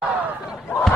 Oh,